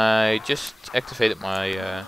I just activated my uh,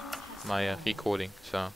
my uh, recording, so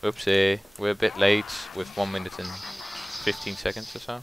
oopsie, we're a bit late with one minute and fifteen seconds or so.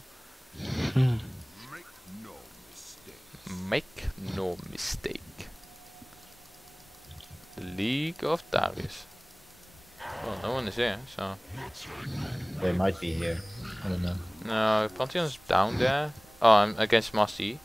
Hmm. Make no mistake. The League of Darius. Well, no one is here, so They might be here. I don't know. no, Pantheon's down there. Oh, I'm against Master Yi.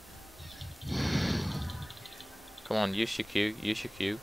Come on, use your Q, use your Q.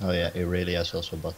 Oh yeah, Irelia's also bot.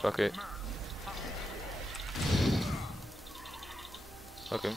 Fuck it. Fuck him.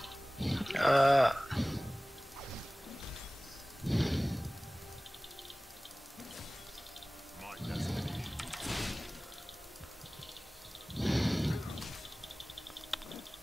Uh,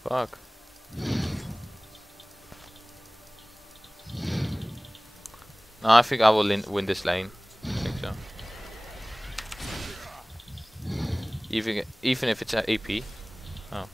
Fuck. No, I think I will win this lane. I think so. Even even if it's a AP. Oh.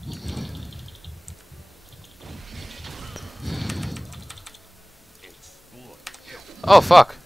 Oh fuck!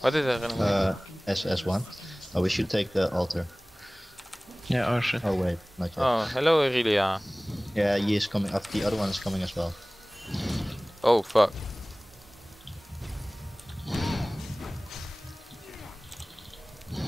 Why did I run away? uh, SS1. Oh, we should take the altar. Yeah, oh shit. Oh wait, not yet. oh, hello Irelia. Yeah, he is coming. Up. The other one is coming as well. Oh fuck.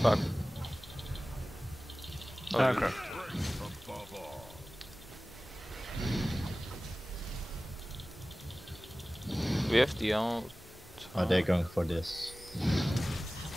Fuck. Oh, Oh crap. we have the alt. Oh, they're going for this.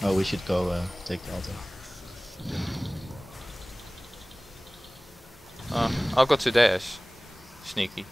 Oh, we should go uh, take the altar. Uh, I'll go to dash. Sneaky.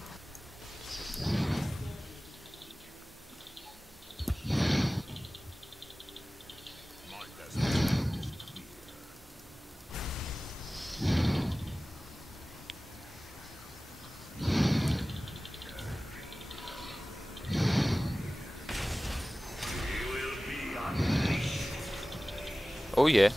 Oh yeah,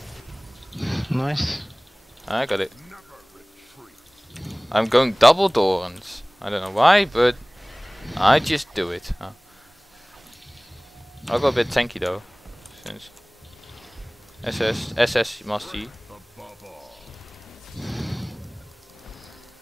Nice. I got it. I'm going double Dorans. I don't know why, but I just do it. Huh. I'll go a bit tanky though, since SS SS must E.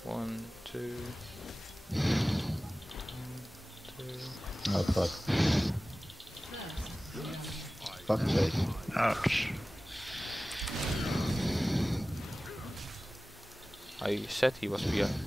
One, two, Oh fuck. Fuck's sake. Ouch. I said he was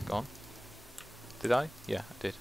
gone. Did I? Yeah, I did.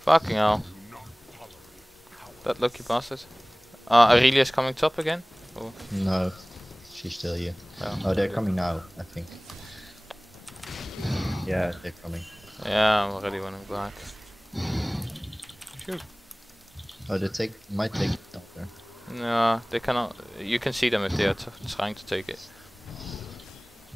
Fucking hell. That lucky bastard. Uh, Irelia's coming top again? Oh, No, she's still here. oh, Oh, they're coming now, I think. Yeah, they're coming. Yeah, I'm already running back. Shoot. Oh, they take might take the altar. No, they cannot. You can see them if they are t trying to take it.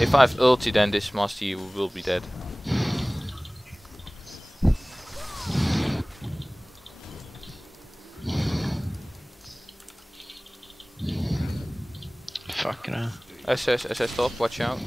If I have ulti, then this Master Yi will be dead. Fucking hell. SS, SS top, watch out.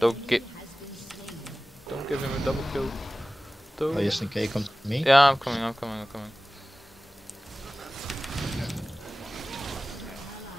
Don't get. Don't give him a double kill. Don't. Oh, yes, K comes to me. Yeah, I'm coming, I'm coming, I'm coming.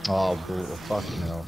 Oh, bull, oh, fucking hell.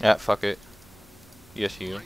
Yeah, fuck it. Yes, you.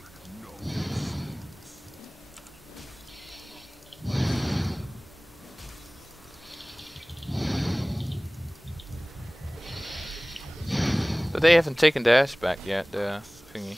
But they haven't taken theirs back yet, the thingy.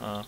Oh.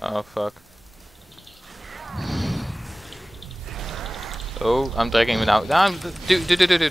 Oh fuck. Oh, I'm dragging him now. Nah, do, do, do, do, do.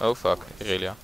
Oh fuck, Irelia.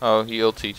Oh, he ultied.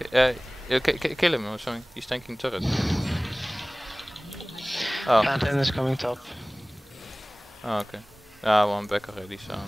Okay, uh, yeah, ki- ki- kill him or something. He's tanking turret. Oh, Pantheon is coming top. oh okay. Ah, well, I'm back already, so.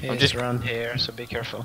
He's just- around here, so be careful.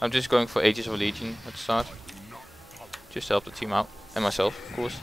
I'm just going for Aegis of Legion at the start. Just to help the team out. And myself, of course.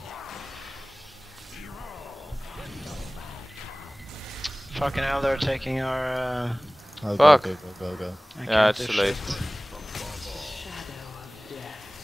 Fucking hell, they're taking our. Uh, Oh, Fuck. Go, go, go, go, go. Yeah, it's too late. shit.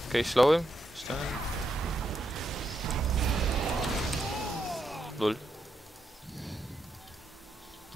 Okay, slow him. Stun him. Lol.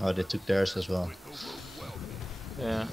Oh, they took theirs as well. Yeah.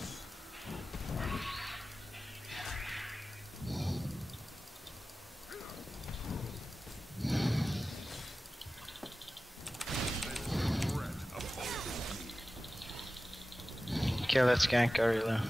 Okay, let's gank Gorilla.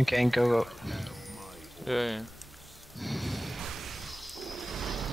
Okay, go go. Yeah, yeah.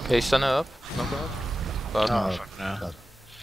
Okay, stun her up. Knock her out. Fuck. Oh, fuck no. fuck.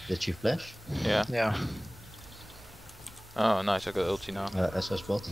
Did she flash? Yeah. Yeah. Oh, nice. I got ulti now. Uh, SS bot.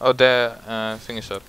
Oh, their uh, thing is up.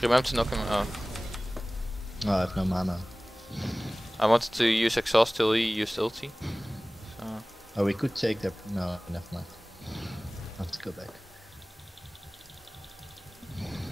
Remember to knock him out. Oh, I have no mana. I wanted to use exhaust till he used ulti. So, Oh, we could take their. No, never mind. I have to go back.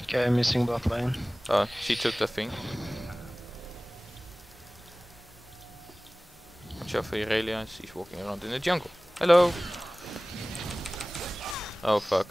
Okay, missing bot lane. oh, she took the thing. Watch out for Irelia, she's walking around in the jungle. Hello! Oh fuck.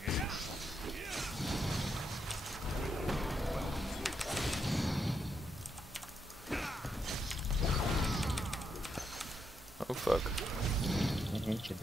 Fuck.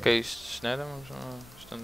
Okay, snare them or so- stand.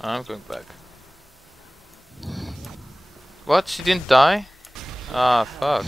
I'm going back. What? She didn't die? Ah, fuck.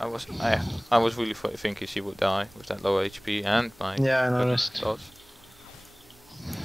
I was I I was really thinking she would die with that low HP and my Yeah, I fucking noticed. dots.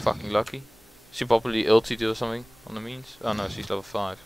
Fucking lucky. She probably ulted or something on the means. Oh no, she's level five.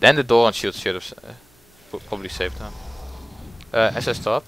Then the Doran's shield should have s- uh, probably saved her. Uh, SS top.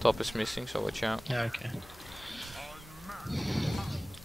Top is missing, so watch out. Yeah, okay.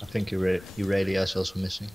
I think Ira- Irelia is also missing.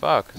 Fuck.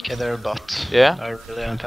Okay, they're a bot. Yeah? I really on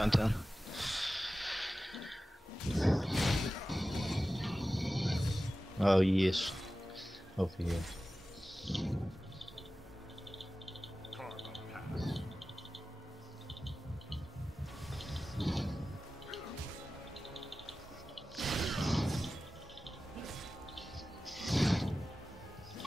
Oh, yes, over here.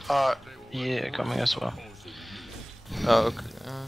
Oh, yeah, coming as well. Oh, okay. Uh,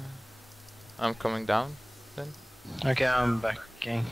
I'm coming down. Then? Okay, I'm backing.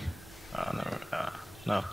Oh, no, uh, no.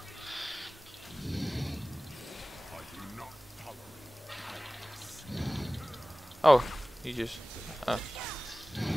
Oh, you just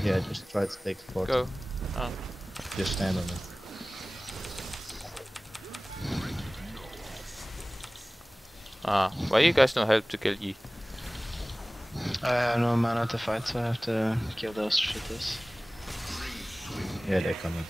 Yeah, just try to take the fort. go. Oh. Just stand on it. Ah, why you guys no help to kill Yi? I have no mana to fight, so I have to kill those shitters. Yeah, they're coming.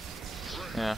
Yeah.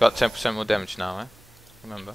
Got 10% more damage now, eh? Remember.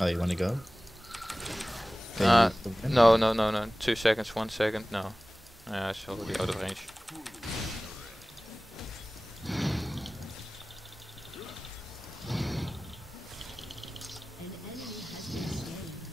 Oh, you wanna go? Uh, you go in? No, no, no, no. Two seconds, one second, no. Yeah, it's already out of range.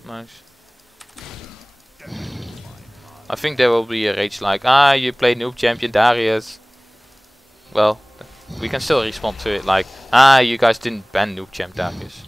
Nice. I think there will be a rage like, ah, you play noob champion Darius. Well, we can still respond to it like, ah, you guys didn't ban noob champ Darius.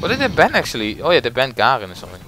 What did they ban actually? Oh yeah, they banned Garen or something.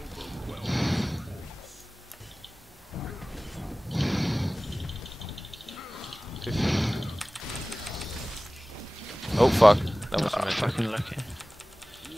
Oh fuck. That was Oh, fucking lucky.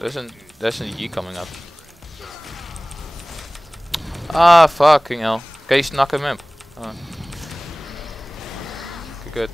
There's an there's an E coming up. Ah fucking hell. Can you knock him in? Oh. Okay, good.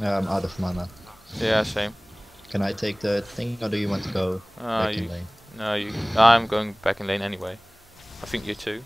Yeah, I'm out of mana. Yeah, same. Can I take the thing or do you want to go Uh, back you, in lane? no, you. I'm going back in lane anyway. I think you too.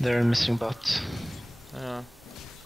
They're missing bot. Yeah.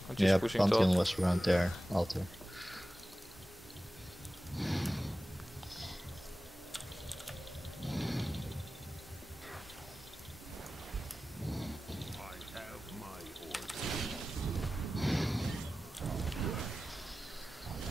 I'm just Yeah, pushing Pantheon top. was around there, altar.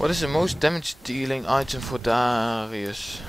What is the most damage dealing item for Darius?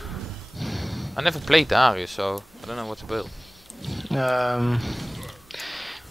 I never played Darius, so I don't know what to build. Um,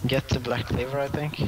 get the black cleaver, I think.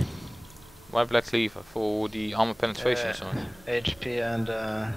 Why Black Cleaver? For the armor penetration or Uh, something? HP and uh,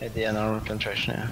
AD armor penetration. Yeah.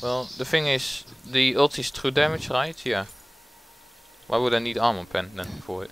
Well, the thing is, the ult is true damage, right? Yeah. Why would I need armor pen then for it?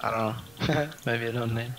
I don't know. Maybe you don't need.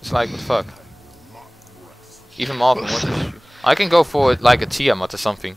It's like, what the fuck? Even Marvin, what is... I can go for like a Tiamat or something.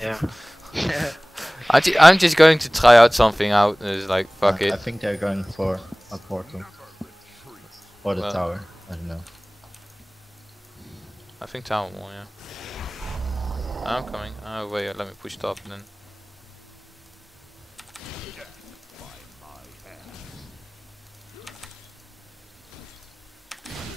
Yeah. I ju- I'm just going to try out something out and it's like, fuck I, it. I think they're going for a portal. Or the Well. tower, I don't know. I think tower more, yeah. I'm coming. Oh wait, let me push top and then.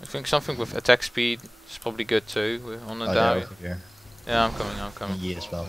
I think something with attack speed is probably good too wi- on the Oh, they're Daria. over here. Yeah, I'm coming, I'm coming. Yeah, as well.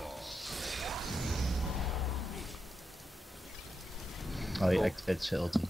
Oh, yeah, activates his ulti.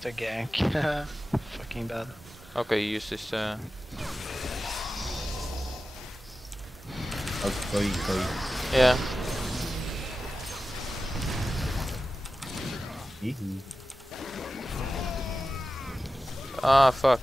The gank. Fucking bad. Okay, you use this. Uh, Oh, go Yi, go Yi. yeah, Yee-hee. Ah, fuck.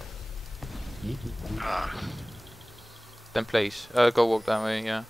Then please, Uh, go walk that way, yeah.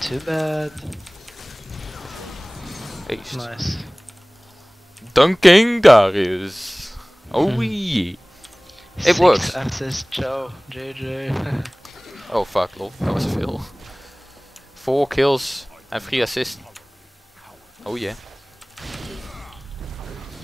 Too bad. Ace. Nice. Dunking Darius. Oh, Hmm. yeah. It Six works. Assist Joe. JJ. Oh fuck, lol. That was a fail. Four kills and three assists. Oh yeah.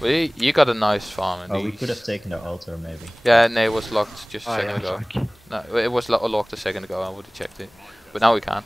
Well, you- you got a nice farm in Oh, we could have taken the altar maybe. Yeah, no, it was locked just a oh second yeah, ago. fuck. No, it was lo locked a second ago. I would have checked it, but now we can.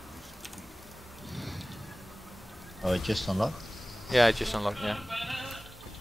Oh, it just unlocked? Yeah, it just unlocked. Yeah,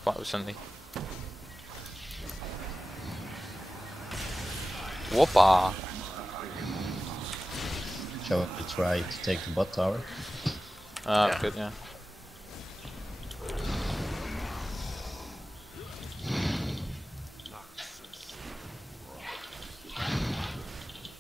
quite recently. Whoppa! Shall we try to take the bot tower? Ah, Yeah. good. Yeah.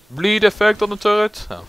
Bleed effect on the turret. Oh.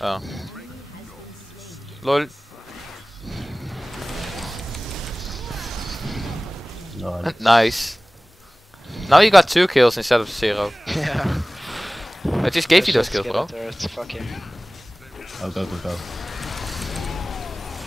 Oh. Lol. No, nice. Now you got two kills instead of zero. yeah. I just gave you those kills, bro. it there, oh go go go.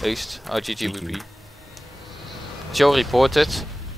East. Oh, GG GG. WP. Joe reported.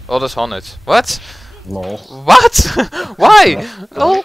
Others 100. What? Lol. What? Why? Oh.